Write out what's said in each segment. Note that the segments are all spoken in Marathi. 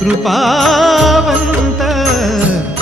कृपावंत।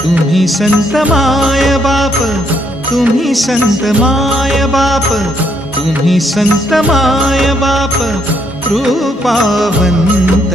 तुम्ही संत माय बाप तुम्ही संत माय बाप तुम्ही संत माय बाप कृपावंत।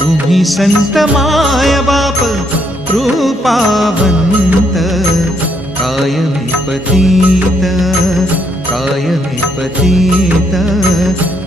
तुम्ही संत माय बाप कृपावंत। कायमी पतीत कायमी पतीत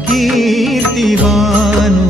कीर्तिवानो।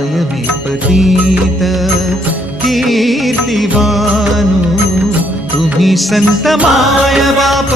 कायमी पतीत कीर्तिवानु तुम्ही संत माय बाप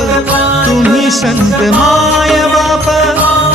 तुम्ही संत माय बाप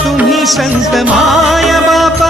तुम्ही संत माय बाप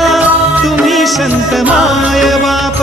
तुम्ही संत माय बाप.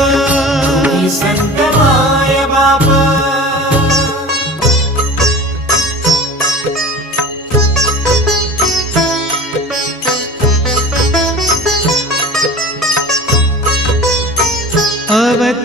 संत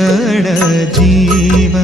जड जीव.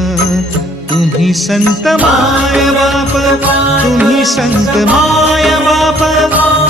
तुम्ही संत माय बाप तुम्ही संत माय बाप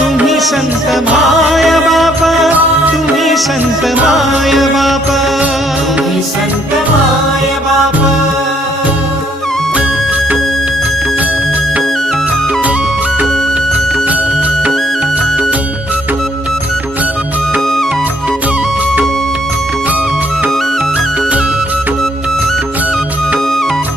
तुम्ही संत माय बाप तुम्ही संत माय बाप. संत माय बाप.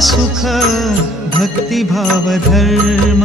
सुख भक्तिभाव धर्म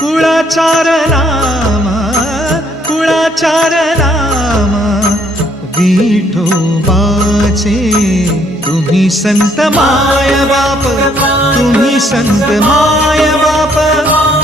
कुळाचार नाम कुळाचार नाम। विठोबाचे तुम्ही संत माय बाप, तुम्ही संत माय बाप,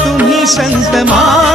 तुम्ही संत माय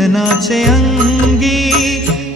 चंदनाचे अंगी,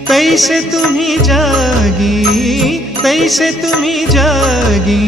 तैसे तुम्ही जागी, तैसे तुम्ही जागी।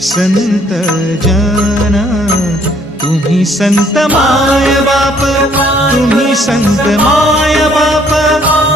संत जन, तुम्ही संत माय बाप, तुम्ही संत माय बाप,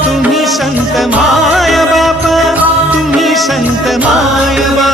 तुम्ही संत माय बाप, तुम्ही संत माय बाप।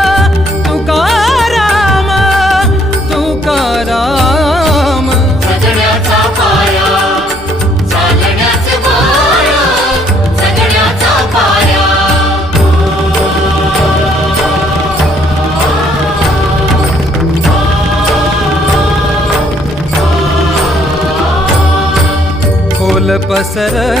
ಸರ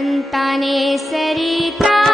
न्तने सरिता।